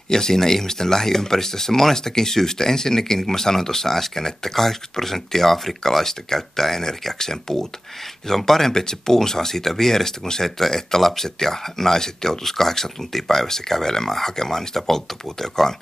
ja siinä ihmisten lähiympäristössä monestakin syystä. Ensinnäkin, kun mä sanoin tuossa äsken, että 80 prosenttia afrikkalaisista käyttää energiakseen puuta. Se on parempi, että se puun saa siitä vierestä kuin se, että, että lapset ja naiset joutuisi kahdeksan tuntia päivässä kävelemään hakemaan niistä polttopuuta, joka on,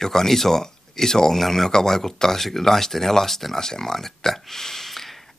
joka on iso, iso ongelma, joka vaikuttaa naisten ja lasten asemaan. Että,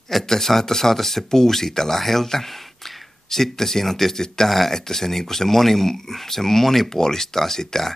että saataisiin se puu siitä läheltä. Sitten siinä on tietysti tämä, että se, niin kuin se, moni, se monipuolistaa sitä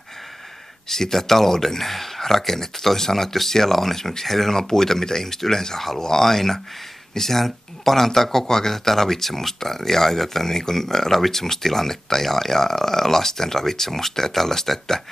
sitä talouden rakennetta. Toisin sanoen, että jos siellä on esimerkiksi hedelmäpuita, mitä ihmiset yleensä haluaa aina, niin sehän parantaa koko ajan tätä ravitsemusta ja tätä niin kuin ravitsemustilannetta ja, ja lasten ravitsemusta ja tällaista, että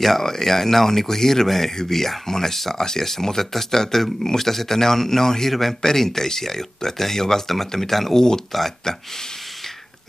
ja, ja nämä on niin kuin hirveän hyviä monessa asiassa, mutta tästä täytyy muistaa, että ne on, ne on hirveän perinteisiä juttuja, että ei ole välttämättä mitään uutta, että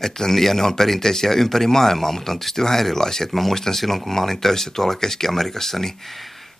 että, ja ne on perinteisiä ympäri maailmaa, mutta on tietysti vähän erilaisia. Että mä muistan silloin, kun mä olin töissä tuolla Keski-Amerikassa, niin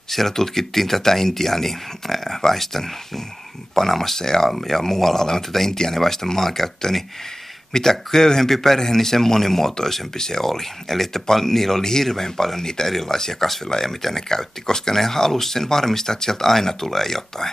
siellä tutkittiin tätä intiaaniväestön Panamassa ja, ja muualla olevan tätä intiaaniväestön maankäyttöä, niin mitä köyhempi perhe, niin sen monimuotoisempi se oli. Eli että pal- niillä oli hirveän paljon niitä erilaisia kasvilajeja, mitä ne käytti, koska ne halusi sen varmistaa, että sieltä aina tulee jotain.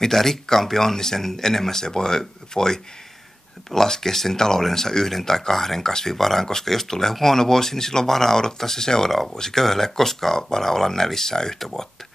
Mitä rikkaampi on, niin sen enemmän se voi, voi laskea sen taloudensa yhden tai kahden kasvin varaan, koska jos tulee huono vuosi, niin silloin varaa odottaa se seuraava vuosi. Köyhällä ei koskaan varaa olla nälissään yhtä vuotta.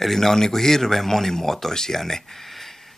Eli ne on niin kuin hirveän monimuotoisia ne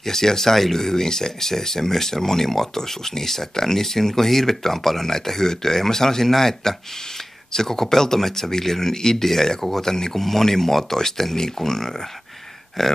ja siellä säilyy hyvin se, se, se myös se monimuotoisuus niissä, että niissä on niin hirvittävän paljon näitä hyötyjä. Ja mä sanoisin näin, että se koko peltometsäviljelyn idea ja koko tämän niin kuin monimuotoisten niin kuin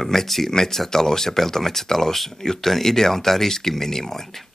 metsi, metsätalous- ja peltometsätalousjuttujen idea on tämä riskin minimointi.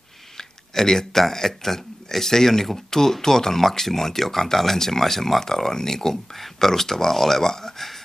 Eli että, että se ei ole niin tuoton maksimointi, joka on tämä länsimaisen maatalouden niin perustavaa oleva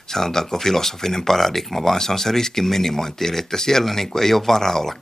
sanotaanko filosofinen paradigma, vaan se on se riskin minimointi, eli että siellä niin ei ole varaa olla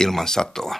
ilman satoa.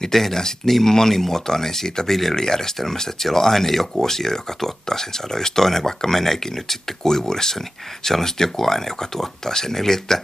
Niin tehdään sitten niin monimuotoinen siitä viljelyjärjestelmästä, että siellä on aina joku osio, joka tuottaa sen sadon. Jos toinen vaikka meneekin nyt sitten kuivuudessa, niin se on sitten joku aine, joka tuottaa sen. Eli että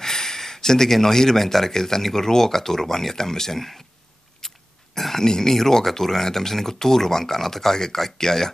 sen takia ne on hirveän tärkeitä niin kuin ruokaturvan ja tämmöisen niin, niin ruokaturvan ja tämmöisen niin turvan kannalta kaiken kaikkiaan. Ja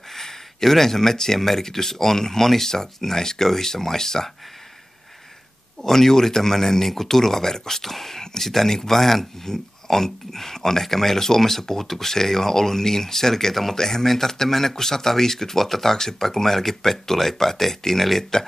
ja yleensä metsien merkitys on monissa näissä köyhissä maissa on juuri tämmöinen niin kuin turvaverkosto. Sitä niin kuin vähän on, on ehkä meillä Suomessa puhuttu, kun se ei ole ollut niin selkeää, mutta eihän meidän tarvitse mennä kuin 150 vuotta taaksepäin, kun meilläkin pettuleipää tehtiin. Eli että,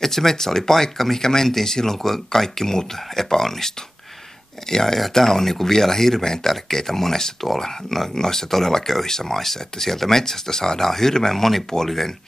että se metsä oli paikka, mikä mentiin silloin, kun kaikki muut epäonnistu. Ja, ja tämä on niinku vielä hirveän tärkeää monessa tuolla no, noissa todella köyhissä maissa, että sieltä metsästä saadaan hirveän monipuolinen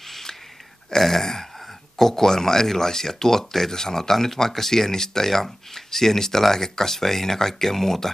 ää, kokoelma erilaisia tuotteita, sanotaan nyt vaikka sienistä ja sienistä lääkekasveihin ja kaikkea muuta.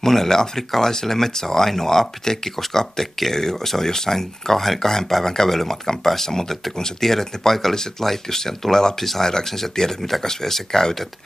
Monelle afrikkalaiselle metsä on ainoa apteekki, koska apteekki se on jossain kahden, kahden päivän kävelymatkan päässä, mutta että kun sä tiedät ne paikalliset lait, jos siellä tulee lapsi sairaaksi, niin sä tiedät mitä kasveja sä käytät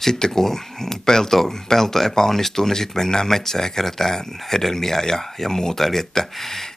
sitten kun pelto, pelto epäonnistuu, niin sitten mennään metsään ja kerätään hedelmiä ja, ja muuta. Eli että,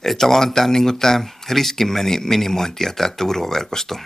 että tavallaan tämä, niin tämä riskin minimointi ja tämä turvaverkosto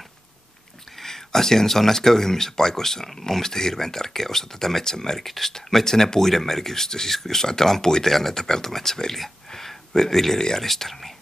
asia, niin se on näissä köyhimmissä paikoissa mun mielestä hirveän tärkeä osa tätä metsän merkitystä. Metsän ja puiden merkitystä, siis jos ajatellaan puita ja näitä peltometsäviljelijärjestelmiä.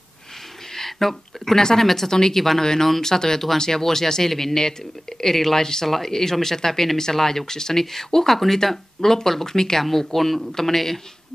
No, kun nämä sademetsät on ikivanhoja, ne on satoja tuhansia vuosia selvinneet erilaisissa isommissa tai pienemmissä laajuuksissa, niin uhkaako niitä loppujen lopuksi mikään muu kuin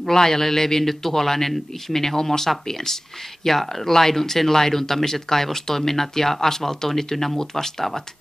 laajalle levinnyt tuholainen ihminen homo sapiens ja laidun, sen laiduntamiset, kaivostoiminnat ja asfaltoinnit ynnä muut vastaavat?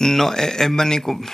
No en, en mä niin kuin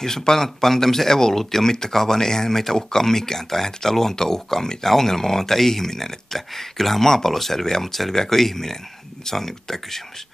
jos me pannaan tämmöisen evoluution mittakaavaan, niin eihän meitä uhkaa mikään tai eihän tätä luontoa uhkaa mitään. Ongelma on tämä ihminen, että kyllähän maapallo selviää, mutta selviääkö ihminen? Se on niin tämä kysymys.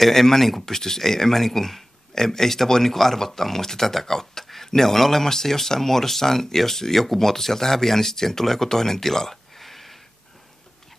En, en mä niin kuin pysty, ei, en mä niin kuin, ei, ei sitä voi niin kuin arvottaa muista tätä kautta. Ne on olemassa jossain muodossaan, jos joku muoto sieltä häviää, niin sitten tulee joku toinen tilalle.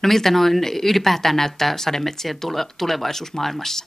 No miltä noin ylipäätään näyttää sademetsien tulevaisuus maailmassa?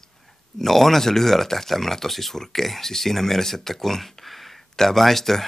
No onhan se lyhyellä tähtäimellä tosi surkea. Siis siinä mielessä, että kun tämä väestö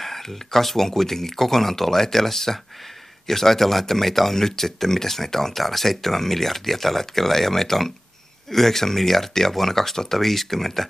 kasvu on kuitenkin kokonaan tuolla etelässä, jos ajatellaan, että meitä on nyt sitten, mitäs meitä on täällä, 7 miljardia tällä hetkellä ja meitä on 9 miljardia vuonna 2050,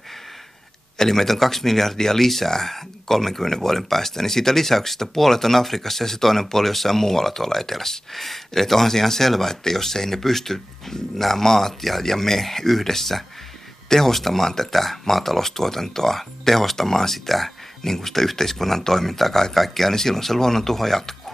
eli meitä on 2 miljardia lisää 30 vuoden päästä, niin siitä lisäyksestä puolet on Afrikassa ja se toinen puoli jossain muualla tuolla etelässä. Eli onhan se ihan selvää, että jos ei ne pysty nämä maat ja, ja me yhdessä – tehostamaan tätä maataloustuotantoa, tehostamaan sitä, niin kuin sitä yhteiskunnan toimintaa kaiken kaikkiaan, niin silloin se luonnon tuho jatkuu.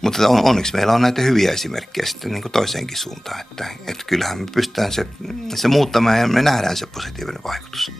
Mutta on, onneksi meillä on näitä hyviä esimerkkejä sitten niin kuin toiseenkin suuntaan, että, että kyllähän me pystytään se, se muuttamaan ja me nähdään se positiivinen vaikutus.